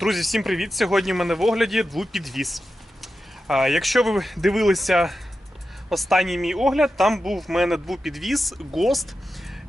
Друзі, всім привіт! Сьогодні в мене в огляді двупідвіз. Якщо ви дивилися останній мій огляд, там був в мене двупідвіз Ghost.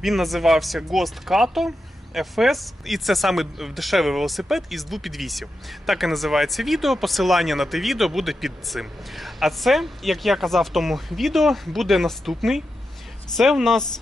Він називався Ghost Kato FS. І це саме дешевий велосипед із двупідвісів. Так і називається відео. Посилання на те відео буде під цим. А це, як я казав в тому відео, буде наступний. Це в нас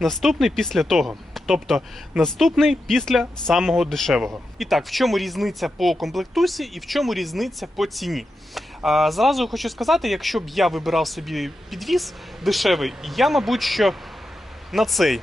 наступний після того. Тобто наступний після самого дешевого. І так, в чому різниця по комплектусі і в чому різниця по ціні? А, зразу хочу сказати, якщо б я вибирав собі підвіз дешевий, я, мабуть, що на цей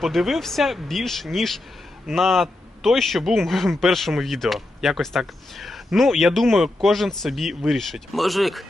подивився більш ніж на той, що був у моєму першому відео. Якось так. Ну, я думаю, кожен собі вирішить. Мужик,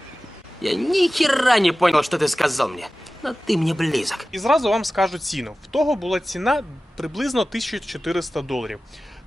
я ни хера не понял, что ты сказал мне. Но ты мне близок. І зразу вам скажу ціну. В того була ціна приблизно 1400 доларів.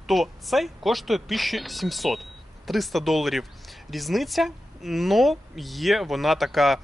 То цей коштує 1700. 300 доларів різниця, но є вона така,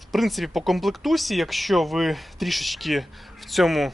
в принципі, по комплектусі, якщо ви трішечки в цьому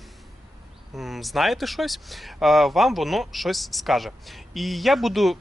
знаєте щось, вам воно щось скаже. І я буду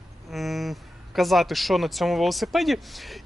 казати, що на цьому велосипеді,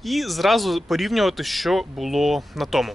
і зразу порівнювати, що було на тому.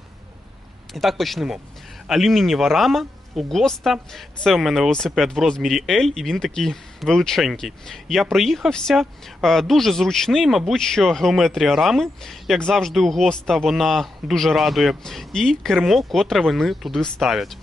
І так почнемо. Алюмінієва рама у Госта. Це у мене велосипед в розмірі L, і він такий величенький. Я проїхався, е, дуже зручний, мабуть, що геометрія рами, як завжди, у Госта, вона дуже радує. І кермо, котре вони туди ставлять.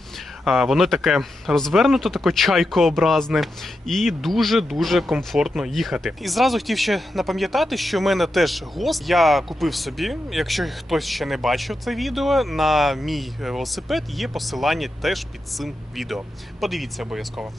Воно таке розвернуто, таке чайкообразне, і дуже-дуже комфортно їхати. І зразу хотів ще напам'ятати, що в мене теж гост. Я купив собі, якщо хтось ще не бачив це відео, на мій е, велосипед є посилання теж під цим відео. Подивіться обов'язково.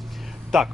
Так,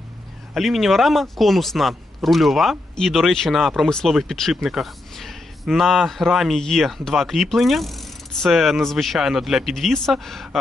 алюмінієва рама, конусна рульова, і, до речі, на промислових підшипниках. На рамі є два кріплення. Це незвичайно для підвіса.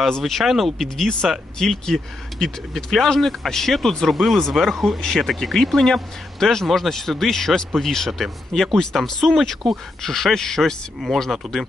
Звичайно, у підвіса тільки під підфляжник, а ще тут зробили зверху ще такі кріплення. Теж можна сюди щось повішати. Якусь там сумочку чи ще щось можна туди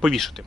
повішати.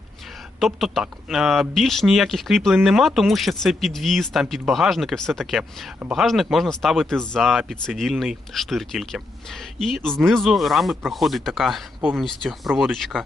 Тобто так, е, більш ніяких кріплень нема, тому що це підвіз, там під багажник і все таке. Багажник можна ставити за підсидільний штир тільки. І знизу рами проходить така повністю проводочка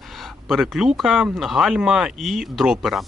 переклюка, гальма і дропера.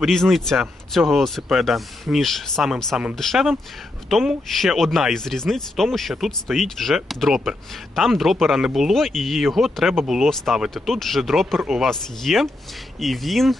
Різниця цього велосипеда між самим самим дешевим в тому, ще одна із різниць в тому, що тут стоїть вже дропер. Там дропера не було, і його треба було ставити. Тут вже дропер у вас є, і він,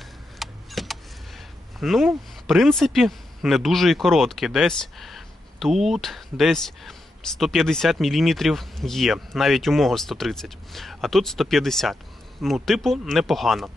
ну, в принципі, не дуже і короткий. Десь тут, десь 150 мм є, навіть у мого 130, а тут 150 ну, типу, непогано.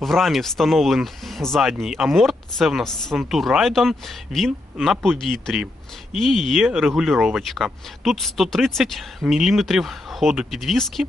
В рамі встановлений задній аморт. Це в нас Santur Raidon, він на повітрі. І є регулювачка. Тут 130 мм ходу підвіски.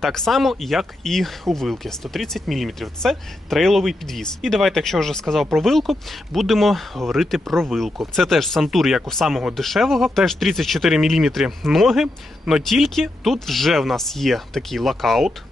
Так само, як і у вилки. 130 мм. Це трейловий підвіз. І давайте, якщо вже сказав про вилку, будемо говорити про вилку. Це теж Сантур, як у самого дешевого, теж 34 мм ноги. но тільки тут вже в нас є такий локаут.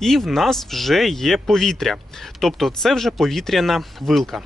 І в нас вже є повітря. Тобто це вже повітряна вилка.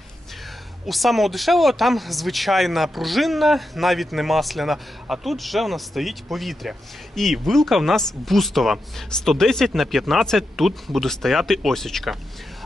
У самого дешевого там звичайна пружинна, навіть не масляна, а тут вже у нас стоїть повітря. І вилка в нас бустова. 110 на 15 тут буде стояти осічка.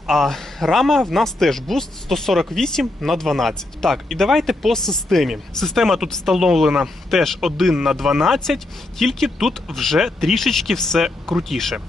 А рама в нас теж буст 148 на 12. Так, і давайте по системі. Система тут встановлена теж 1 на 12, тільки тут вже трішечки все крутіше.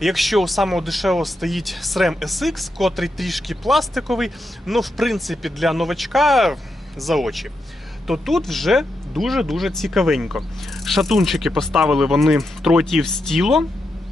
Якщо у самого дешевого стоїть SRAM SX, котрий трішки пластиковий, ну в принципі для новачка за очі, то тут вже дуже-дуже цікавенько. Шатунчики поставили вони тротів стіло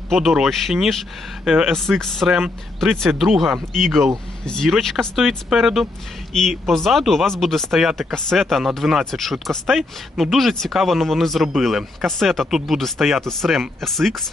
подорожче, ніж SX SRAM. 32 Eagle зірочка стоїть спереду. І позаду у вас буде стояти касета на 12 швидкостей. Ну Дуже цікаво ну, вони зробили. Касета тут буде стояти SRAM SX.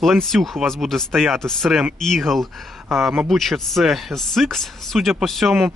Ланцюг у вас буде стояти SRAM Eagle. А, мабуть, що це SX, судя по всьому,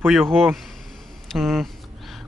по його м,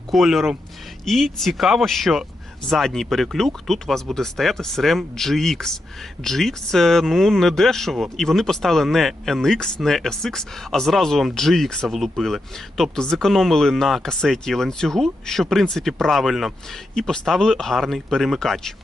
кольору. І цікаво, що задній переклюк, тут у вас буде стояти SRAM GX. GX це ну не дешево. І вони поставили не NX, не SX, а зразу вам GX влупили. Тобто зекономили на касеті ланцюгу, що в принципі правильно, і поставили гарний перемикач.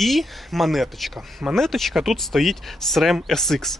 І монеточка. Монеточка тут стоїть SRAM SX.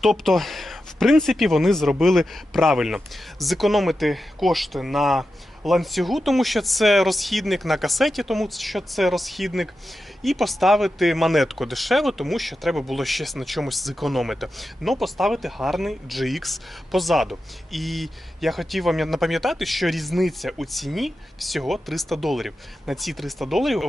Тобто, в принципі, вони зробили правильно. Зекономити кошти на ланцюгу, тому що це розхідник, на касеті, тому що це розхідник, і поставити монетку дешево, тому що треба було щось на чомусь зекономити. Но поставити гарний GX позаду. І я хотів вам напам'ятати, що різниця у ціні всього 300 доларів. На ці 300 доларів у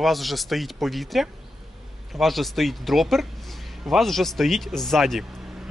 вас вже стоїть повітря, у вас вже стоїть дропер, у вас вже стоїть ззаді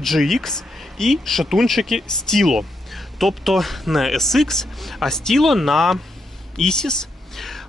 GX і шатунчики Stilo. Тобто не SX, а Stilo на ISIS.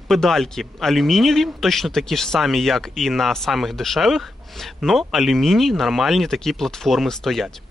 Педальки алюмінієві, точно такі ж самі, як і на самих дешевих. Но алюміній, нормальні такі платформи стоять.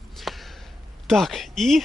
Так, і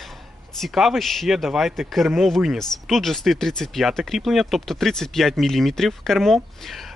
цікаве ще давайте кермо виніс. Тут же стоїть 35 кріплення, тобто 35 мм кермо.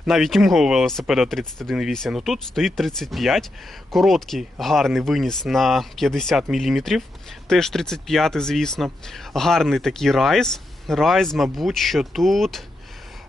Навіть у мого велосипеда 31,8, але тут стоїть 35. Короткий гарний виніс на 50 мм. Теж 35, звісно. Гарний такий райз. Райз, мабуть, що тут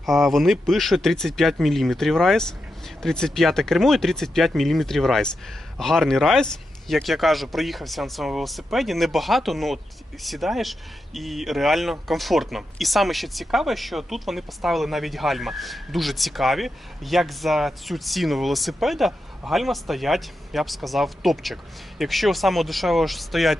вони пишуть 35 мм райз. 35 кермо і 35 мм райз. Гарний райз. Як я кажу, проїхався на своєму велосипеді. Небагато, але от сідаєш і реально комфортно. І саме ще цікаве, що тут вони поставили навіть гальма. Дуже цікаві. Як за цю ціну велосипеда гальма стоять, я б сказав, топчик. Якщо дешевого ж стоять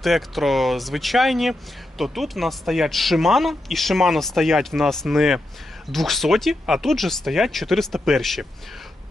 Тектро звичайні, то тут в нас стоять Shimano, і Shimano стоять в нас не 200, а тут же стоять 401.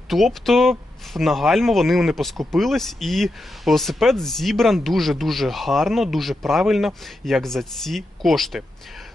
Тобто на гальму вони не поскупились, і велосипед зібран дуже-дуже гарно, дуже правильно, як за ці кошти.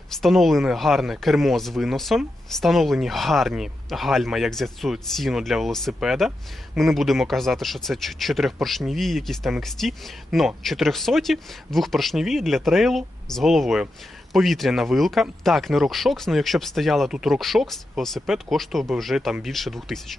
Встановлене гарне кермо з виносом, встановлені гарні гальма, як за цю ціну для велосипеда. Ми не будемо казати, що це ч- чотирьохпоршневі, якісь там XT, но 400 двохпоршневі для трейлу з головою. Повітряна вилка. Так, не RockShox, але якщо б стояла тут RockShox, велосипед коштував би вже там більше 2000.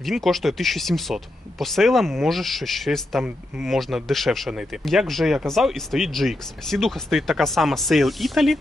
Він коштує 1700. По сейлам може щось там можна дешевше знайти. Як вже я казав, і стоїть GX. Сідуха стоїть така сама Sail Italy.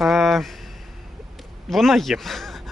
Е, вона є.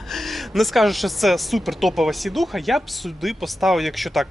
Не скажу, що це супер топова сідуха. Я б сюди поставив, якщо так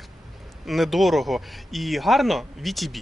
недорого і гарно, VTB.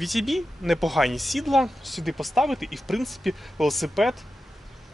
VTB непогані сідла, сюди поставити, і в принципі велосипед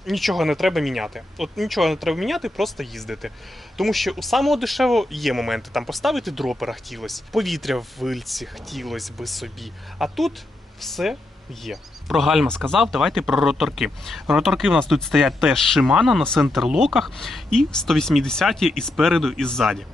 нічого не треба міняти. От нічого не треба міняти, просто їздити. Тому що у самого дешевого є моменти там поставити дропера хотілося, повітря в вильці хотілося би собі. А тут все є. Про гальма сказав, давайте про роторки. Роторки у нас тут стоять теж Shimano на сентерлоках і 180 і спереду, і ззаді.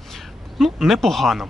Ну, непогано.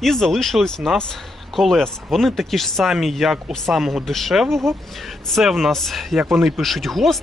І залишились у нас колеса. Вони такі ж самі, як у самого дешевого. Це в нас, як вони пишуть, гост.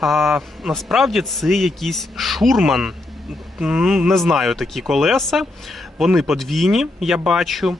А насправді це якийсь шурман. Не знаю такі колеса. Вони подвійні, я бачу.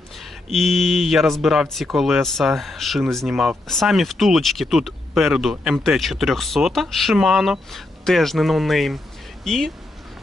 І я розбирав ці колеса, шини знімав. Самі втулочки тут переду МТ-400 Shimano, теж не ноунейм. І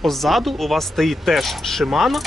позаду у вас стоїть теж Shimano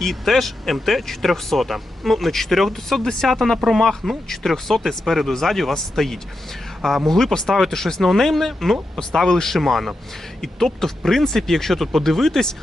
і теж МТ-400. Ну, не 410 на промах, ну 400 спереду і ззаді у вас стоїть. А, могли поставити щось ноунеймне, ну, поставили Shimano. І тобто, в принципі, якщо тут подивитись,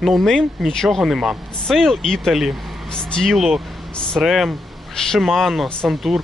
ноунейм нічого нема. Sail Italy, Stilo, SRAM, Shimano, Santur.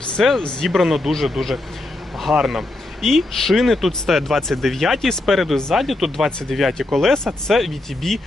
Все зібрано дуже-дуже гарно. І шини тут стоять 29 спереду ззаді, тут 29 колеса, це VTB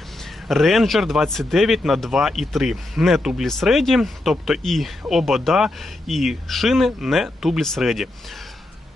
Ranger 29 на 2,3. Не тубліс Ready, тобто і обода, і шини не тубліс Ready.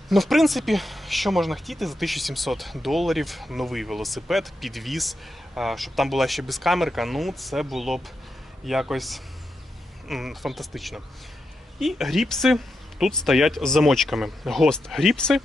Ну, в принципі, що можна хотіти за 1700 доларів новий велосипед, підвіз, щоб там була ще безкамерка, ну це було б якось фантастично. І гріпси тут стоять замочками. Гост гріпси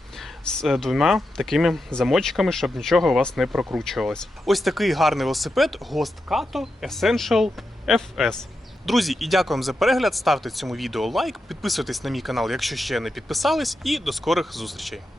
з е, двома такими замочками, щоб нічого у вас не прокручувалось. Ось такий гарний велосипед Гост Като Essential FS. Друзі, і дякую вам за перегляд. Ставте цьому відео лайк, підписуйтесь на мій канал, якщо ще не підписались, і до скорих зустрічей.